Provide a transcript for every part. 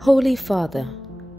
Holy Father,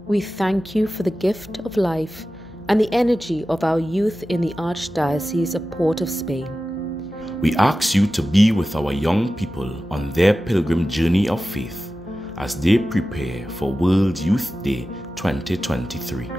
we thank you for the gift of life and the energy of our youth in the Archdiocese of Port of Spain. We ask you to be with our young people on their pilgrim journey of faith as they prepare for World Youth Day 2023.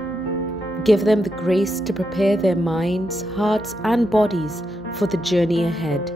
Give them the grace to prepare their minds, hearts, and bodies for the journey ahead.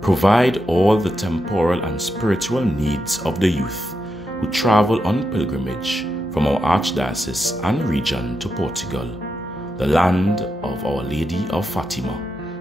Provide all the temporal and spiritual needs of the youth who travel on pilgrimage from our Archdiocese and region to Portugal, the land of Our Lady of Fatima,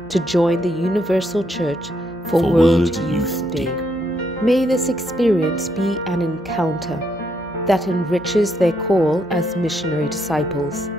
to join the Universal Church for, for World, World Youth, Youth Day. Day. May this experience be an encounter that enriches their call as missionary disciples.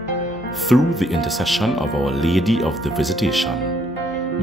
Through the intercession of Our Lady of the Visitation,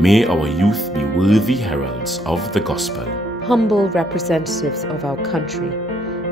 may our youth be worthy heralds of the gospel. humble representatives of our country,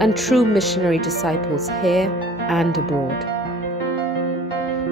and true missionary disciples here and abroad.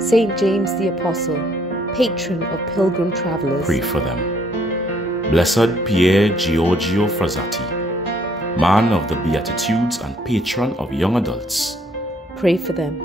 St. James the Apostle, patron of pilgrim travelers, Pray for them. Blessed Pier Giorgio Frassati, man of the Beatitudes and patron of young adults. pray for them.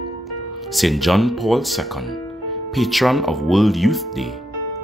St. John Paul II, patron of World Youth Day.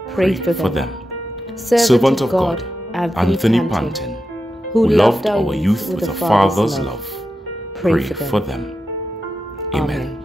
Pray, for, them. them. Servant, Servant of God, Anthony, Anthony Pantin, Pantin, who loved our youth with a father's love. Pray, Pray for them. for them. Amen.